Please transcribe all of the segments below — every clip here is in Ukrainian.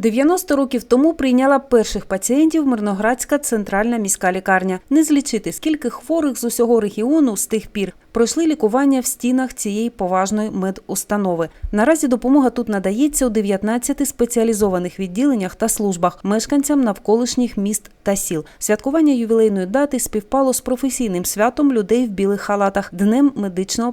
90 років тому прийняла перших пацієнтів Мирноградська центральна міська лікарня. Не злічити, скільки хворих з усього регіону з тих пір пройшли лікування в стінах цієї поважної медустанови. Наразі допомога тут надається у 19 спеціалізованих відділеннях та службах мешканцям навколишніх міст та сіл. Святкування ювілейної дати співпало з професійним святом людей в білих халатах Днем медичного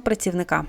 працівника.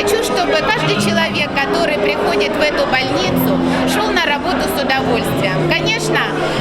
Хочу, чтобы каждый человек, который приходит в эту больницу, шел на работу с удовольствием. Конечно,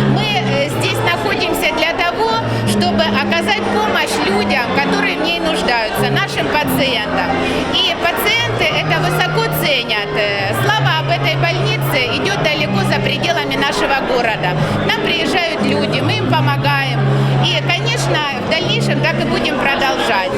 мы э, здесь находимся для того, чтобы оказать помощь людям, которые в ней нуждаются, нашим пациентам. И пациенты это высоко ценят. Э, Слава об этой больнице идет далеко за пределами нашего города. К нам приезжают люди, мы им помогаем. И, конечно, в дальнейшем так и будем продолжать.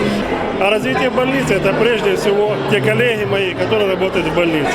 А развитие больницы – это прежде всего те коллеги мои, которые работают в больнице.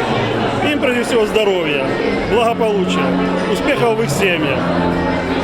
Им прежде всего здоровья, благополучия, успехов в их семьях,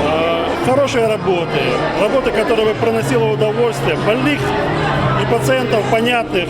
э, хорошей работы, работы, которая бы приносила удовольствие, больных и пациентов понятных,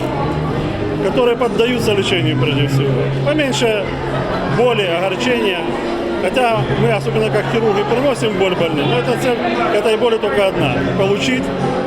которые поддаются лечению прежде всего. Поменьше боли, огорчения. Хотя мы, особенно как хирурги, приносим боль больным, но эта цель этой боли только одна – получить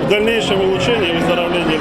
в дальнейшем улучшение и выздоровление.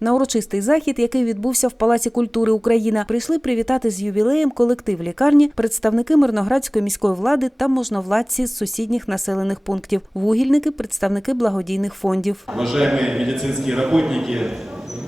На урочистий захід, який відбувся в Палаці культури Україна, прийшли привітати з ювілеєм колектив лікарні, представники Мирноградської міської влади та можновладці з сусідніх населених пунктів, вугільники, представники благодійних фондів. Уважаемые медицинские работники,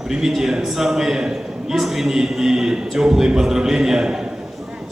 примите самые искренние и теплые поздравления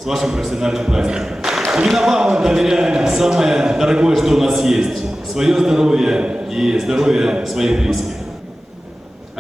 с вашим профессиональным праздником. Именно вам мы доверяем самое дорогое, что у нас есть – свое здоровье и здоровье своих близких.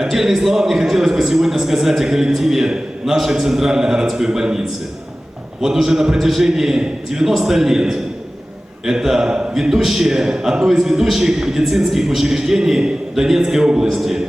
Отдельные слова мне хотелось бы сегодня сказать о коллективе нашей центральной городской больницы. Вот уже на протяжении 90 лет это ведущее, одно из ведущих медицинских учреждений Донецкой области,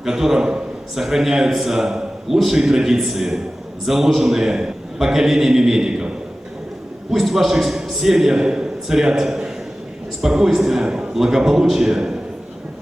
в котором сохраняются лучшие традиции, заложенные поколениями медиков. Пусть в ваших семьях царят спокойствие, благополучие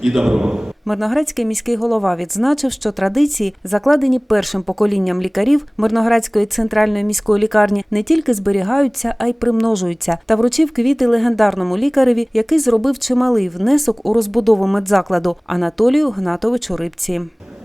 и добро. Мирноградський міський голова відзначив, що традиції, закладені першим поколінням лікарів Мирноградської центральної міської лікарні, не тільки зберігаються, а й примножуються, та вручив квіти легендарному лікареві, який зробив чималий внесок у розбудову медзакладу Анатолію Гнатовичу Рибці.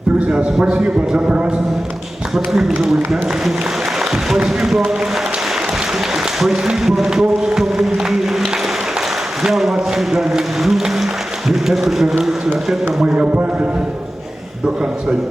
Друзья, спасибо за праздник, спасибо за участие, спасибо, спасибо то, что вы есть. Я вас всегда Ведь это, как говорится, это моя память до конца дня.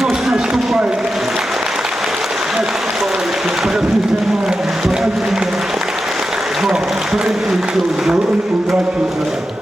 Ну, с наступает, наступает профессиональным праздником. Вам прежде всего здоровья, удачи, здоровья.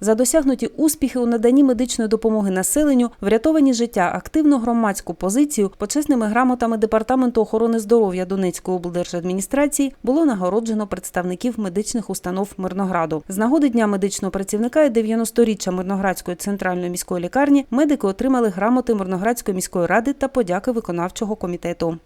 За досягнуті успіхи у наданні медичної допомоги населенню, врятовані життя, активну громадську позицію, почесними грамотами Департаменту охорони здоров'я Донецької облдержадміністрації було нагороджено представників медичних установ Мирнограду. З нагоди дня медичного працівника і 90-річчя Мирноградської центральної міської лікарні медики отримали грамоти Мирноградської міської ради та подяки виконавчого комітету.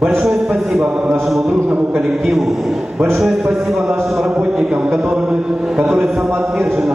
Большое спасибо нашему дружному коллективу, большое спасибо нашим работникам, которые, которые самоотверженно,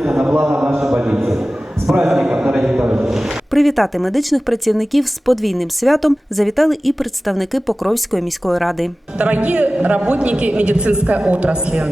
с полной отдачей трудятся на благо нашей больницы. С праздником, дорогие товарищи! Привітати медичних працівників з подвійним святом завітали і представники Покровської міської ради. Дорогие работники медицинской отрасли,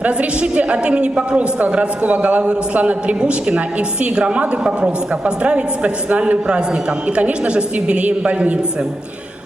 разрешите от имени Покровского городского головы Руслана Требушкина и всей громады Покровска поздравить с профессиональным праздником и, конечно же, с юбилеем больницы.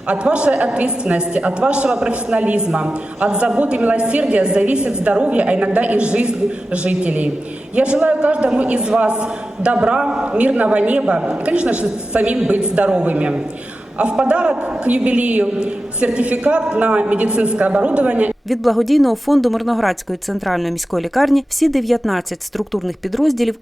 От вашей ответственности, от вашего профессионализма, от заботы и милосердия зависит здоровье, а иногда и жизнь жителей. Я желаю каждому из вас добра, мирного неба и, конечно же, самим быть здоровыми. А в подарок к юбилею сертификат на медицинское оборудование Від благодійного фонду Мирноградської центральної міської лікарні всі 19 структурних підрозділів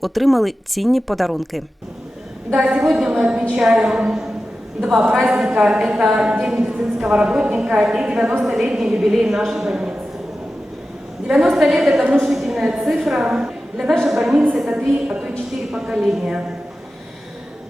отримали цінні подарунки. Да, сегодня мы отмечаем два праздника. Это День медицинского работника и 90-летний юбилей нашей больницы. 90 лет – это внушительная цифра. Для нашей больницы это три, а то и четыре поколения.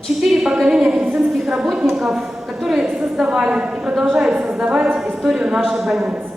Четыре поколения медицинских работников, которые создавали и продолжают создавать историю нашей больницы.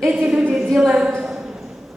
Эти люди делают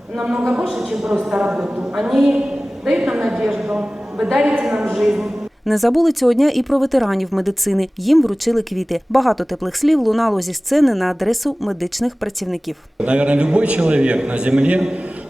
намного больше, чем просто работу. Они дают нам надежду, вы дарите нам жизнь. Не забули цього дня і про ветеранів медицини. Їм вручили квіти. Багато теплих слів лунало зі сцени на адресу медичних працівників. Наверное, любой человек на земле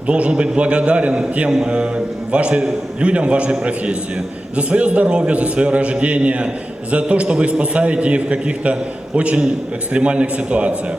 должен быть благодарен тем э, вашей, людям вашей профессии за свое здоровье, за свое рождение, за то, что вы спасаете в каких-то очень экстремальных ситуациях.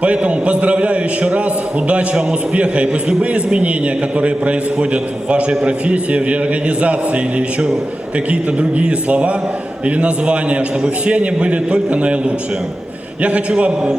Поэтому поздравляю еще раз, удачи вам, успеха и пусть любые изменения, которые происходят в вашей профессии, в реорганизации или еще какие-то другие слова или названия, чтобы все они были только наилучшие. Я хочу вам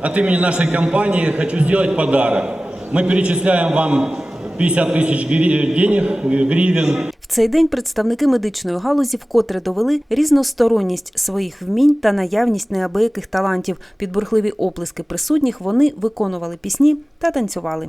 от имени нашей компании хочу сделать подарок. Мы перечисляем вам 50 тысяч денег, гривен, цей день представники медичної галузі вкотре довели різносторонність своїх вмінь та наявність неабияких талантів. Під бурхливі оплески присутніх вони виконували пісні та танцювали.